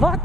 What?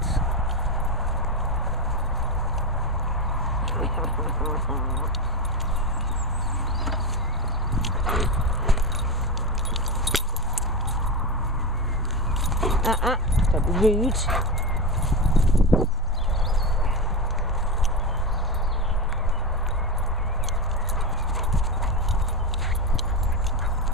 Uh-uh, don't be rude.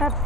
Up.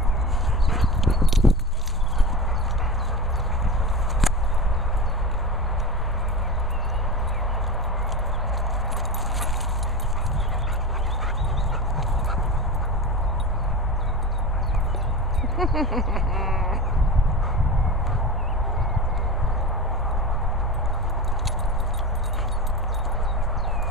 Baby,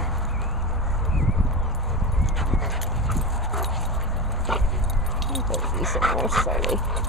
some more slowly.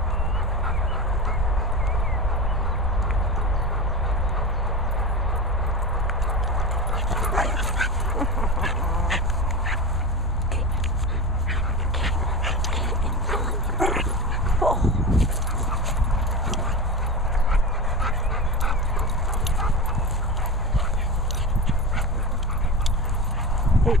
Deb,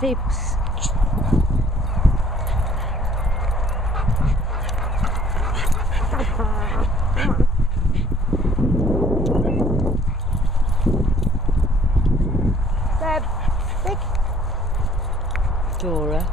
Vic. Dora.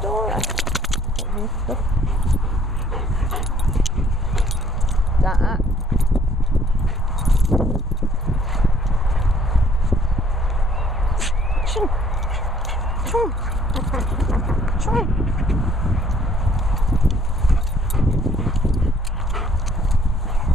Dora. Choo.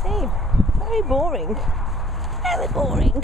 Babe. Very boring. Very boring.